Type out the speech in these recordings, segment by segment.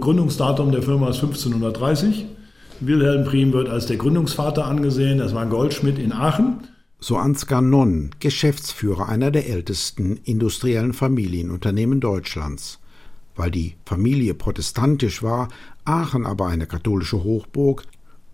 Gründungsdatum der Firma ist 1530. Wilhelm Prim wird als der Gründungsvater angesehen. Das war ein Goldschmied in Aachen. So Ansgar Nonn, Geschäftsführer einer der ältesten industriellen Familienunternehmen Deutschlands. Weil die Familie protestantisch war, Aachen aber eine katholische Hochburg,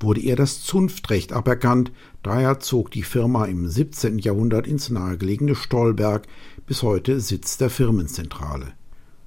wurde ihr das Zunftrecht aberkannt, daher zog die Firma im 17. Jahrhundert ins nahegelegene Stolberg, bis heute Sitz der Firmenzentrale.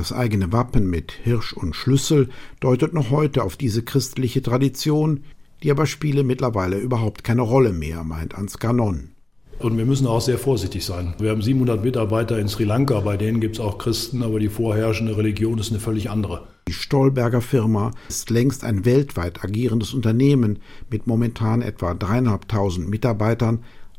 Das eigene Wappen mit Hirsch und Schlüssel deutet noch heute auf diese christliche Tradition, die aber spiele mittlerweile überhaupt keine Rolle mehr, meint Ansgar Nonn. Und wir müssen auch sehr vorsichtig sein. Wir haben 700 Mitarbeiter in Sri Lanka, bei denen gibt es auch Christen, aber die vorherrschende Religion ist eine völlig andere. Die Stolberger Firma ist längst ein weltweit agierendes Unternehmen mit momentan etwa dreieinhalbtausend Mitarbeitern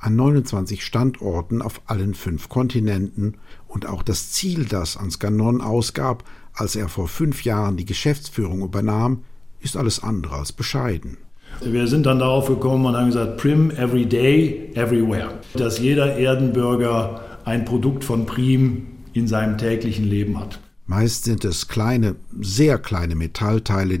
an 29 Standorten auf allen fünf Kontinenten und auch das Ziel, das Ansgar Non ausgab, als er vor fünf Jahren die Geschäftsführung übernahm, ist alles andere als bescheiden. Wir sind dann darauf gekommen und haben gesagt, Prim every day, everywhere. Dass jeder Erdenbürger ein Produkt von Prim in seinem täglichen Leben hat. Meist sind es kleine, sehr kleine Metallteile,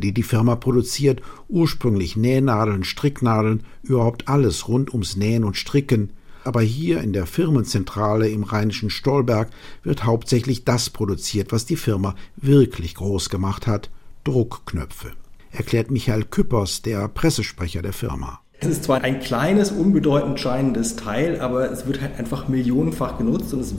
die die Firma produziert, ursprünglich Nähnadeln, Stricknadeln, überhaupt alles rund ums Nähen und Stricken. Aber hier in der Firmenzentrale im rheinischen Stolberg wird hauptsächlich das produziert, was die Firma wirklich groß gemacht hat, Druckknöpfe erklärt Michael Küppers, der Pressesprecher der Firma. Es ist zwar ein kleines, unbedeutend scheinendes Teil, aber es wird halt einfach millionenfach genutzt und es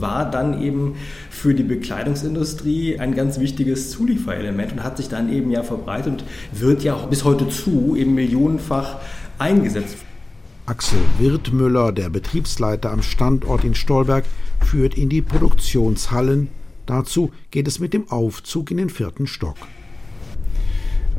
war dann eben für die Bekleidungsindustrie ein ganz wichtiges Zulieferelement und hat sich dann eben ja verbreitet und wird ja bis heute zu eben millionenfach eingesetzt. Axel Wirtmüller, der Betriebsleiter am Standort in Stolberg, führt in die Produktionshallen. Dazu geht es mit dem Aufzug in den vierten Stock.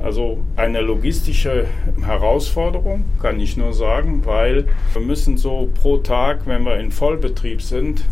Also eine logistische Herausforderung, kann ich nur sagen, weil wir müssen so pro Tag, wenn wir in Vollbetrieb sind,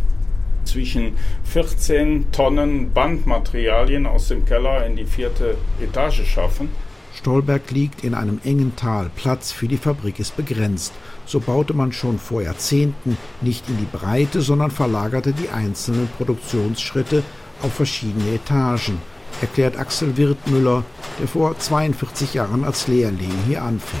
zwischen 14 Tonnen Bandmaterialien aus dem Keller in die vierte Etage schaffen. Stolberg liegt in einem engen Tal, Platz für die Fabrik ist begrenzt. So baute man schon vor Jahrzehnten nicht in die Breite, sondern verlagerte die einzelnen Produktionsschritte auf verschiedene Etagen erklärt Axel Wirtmüller, der vor 42 Jahren als Lehrling hier anfing.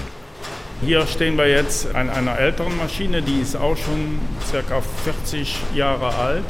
Hier stehen wir jetzt an einer älteren Maschine, die ist auch schon ca. 40 Jahre alt.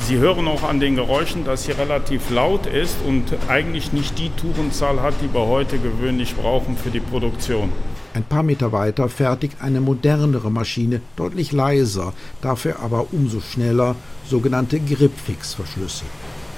Sie hören auch an den Geräuschen, dass sie relativ laut ist und eigentlich nicht die Tourenzahl hat, die wir heute gewöhnlich brauchen für die Produktion. Ein paar Meter weiter fertigt eine modernere Maschine, deutlich leiser, dafür aber umso schneller, sogenannte Gripfix-Verschlüsse.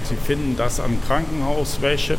Sie finden das an Krankenhauswäsche,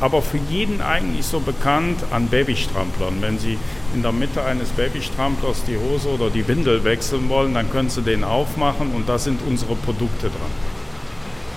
aber für jeden eigentlich so bekannt an Babystramplern. Wenn Sie in der Mitte eines Babystramplers die Hose oder die Windel wechseln wollen, dann können Sie den aufmachen und da sind unsere Produkte dran.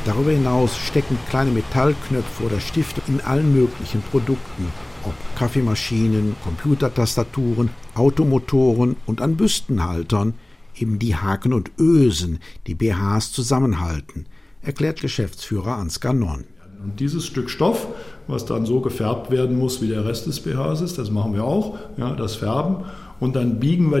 Darüber hinaus stecken kleine Metallknöpfe oder Stifte in allen möglichen Produkten, ob Kaffeemaschinen, Computertastaturen, Automotoren und an Büstenhaltern eben die Haken und Ösen, die BHs zusammenhalten erklärt Geschäftsführer Ansgar Nonn. Und dieses Stück Stoff, was dann so gefärbt werden muss, wie der Rest des BHs ist, das machen wir auch, ja, das Färben. Und dann biegen wir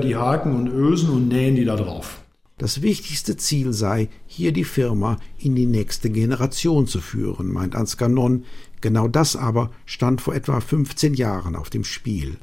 die Haken und Ösen und nähen die da drauf. Das wichtigste Ziel sei, hier die Firma in die nächste Generation zu führen, meint Ansgar Nonn. Genau das aber stand vor etwa 15 Jahren auf dem Spiel.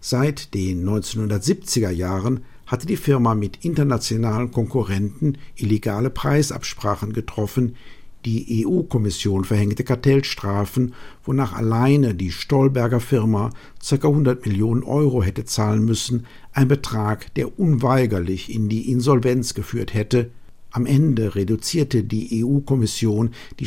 Seit den 1970er Jahren hatte die Firma mit internationalen Konkurrenten illegale Preisabsprachen getroffen, die EU-Kommission verhängte Kartellstrafen, wonach alleine die Stolberger Firma ca. 100 Millionen Euro hätte zahlen müssen, ein Betrag, der unweigerlich in die Insolvenz geführt hätte. Am Ende reduzierte die EU-Kommission die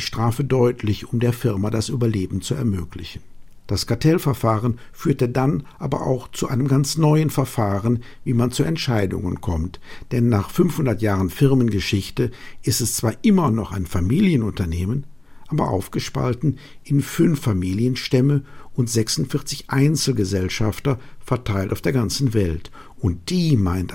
Strafe deutlich, um der Firma das Überleben zu ermöglichen. Das Kartellverfahren führte dann aber auch zu einem ganz neuen Verfahren, wie man zu Entscheidungen kommt. Denn nach 500 Jahren Firmengeschichte ist es zwar immer noch ein Familienunternehmen, aber aufgespalten in fünf Familienstämme und 46 Einzelgesellschafter verteilt auf der ganzen Welt. Und die, meint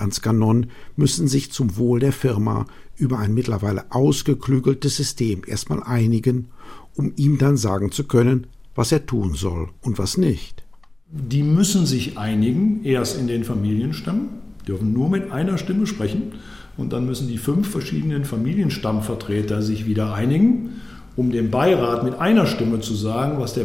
Ansgar Non, müssen sich zum Wohl der Firma über ein mittlerweile ausgeklügeltes System erstmal einigen, um ihm dann sagen zu können, was er tun soll und was nicht. Die müssen sich einigen, erst in den Familienstämmen, dürfen nur mit einer Stimme sprechen und dann müssen die fünf verschiedenen Familienstammvertreter sich wieder einigen um dem Beirat mit einer Stimme zu sagen, was der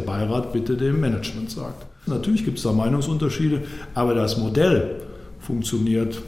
Beirat bitte dem Management sagt. Natürlich gibt es da Meinungsunterschiede, aber das Modell funktioniert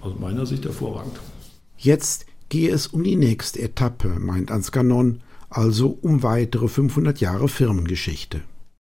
aus meiner Sicht hervorragend. Jetzt gehe es um die nächste Etappe, meint Ansgar Non, also um weitere 500 Jahre Firmengeschichte.